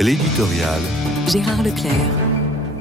L'éditorial. Gérard Leclerc.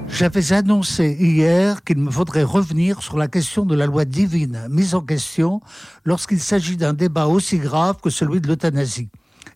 J'avais annoncé hier qu'il me faudrait revenir sur la question de la loi divine mise en question lorsqu'il s'agit d'un débat aussi grave que celui de l'euthanasie.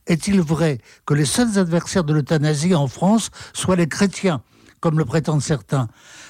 Est-il vrai que les seuls adversaires de l'euthanasie en France soient les chrétiens comme le prétendent certains.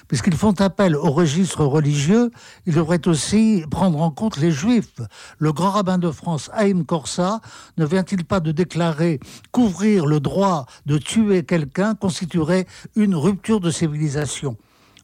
Puisqu'ils font appel au registre religieux, ils devraient aussi prendre en compte les juifs. Le grand rabbin de France, Haïm Korsa, ne vient-il pas de déclarer qu'ouvrir le droit de tuer quelqu'un constituerait une rupture de civilisation?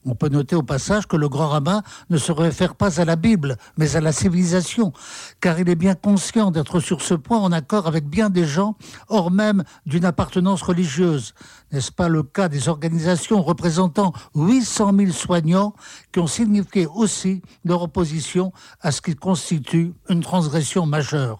On peut noter au passage que le grand rabbin ne se réfère pas à la Bible, mais à la civilisation, car il est bien conscient d'être sur ce point en accord avec bien des gens, hors même d'une appartenance religieuse. N'est-ce pas le cas des organisations représentant 800 000 soignants qui ont signifié aussi leur opposition à ce qui constitue une transgression majeure?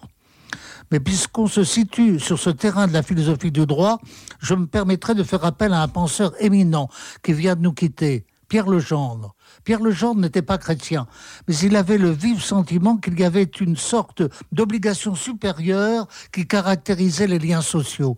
Mais puisqu'on se situe sur ce terrain de la philosophie du droit, je me permettrai de faire appel à un penseur éminent qui vient de nous quitter, Pierre Legendre. Pierre Legendre n'était pas chrétien, mais il avait le vif sentiment qu'il y avait une sorte d'obligation supérieure qui caractérisait les liens sociaux.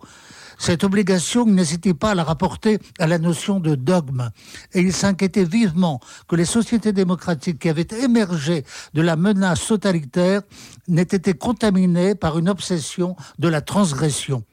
Cette obligation n'hésitait pas à la rapporter à la notion de dogme. Et il s'inquiétait vivement que les sociétés démocratiques qui avaient émergé de la menace totalitaire n'aient été contaminées par une obsession de la transgression.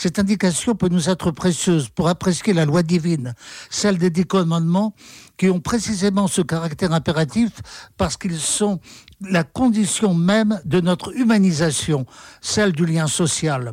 Cette indication peut nous être précieuse pour apprécier la loi divine, celle des dix commandements qui ont précisément ce caractère impératif parce qu'ils sont la condition même de notre humanisation, celle du lien social.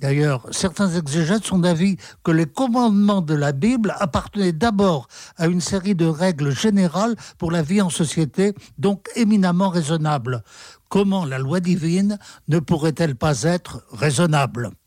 D'ailleurs, certains exégètes sont d'avis que les commandements de la Bible appartenaient d'abord à une série de règles générales pour la vie en société, donc éminemment raisonnables. Comment la loi divine ne pourrait-elle pas être raisonnable?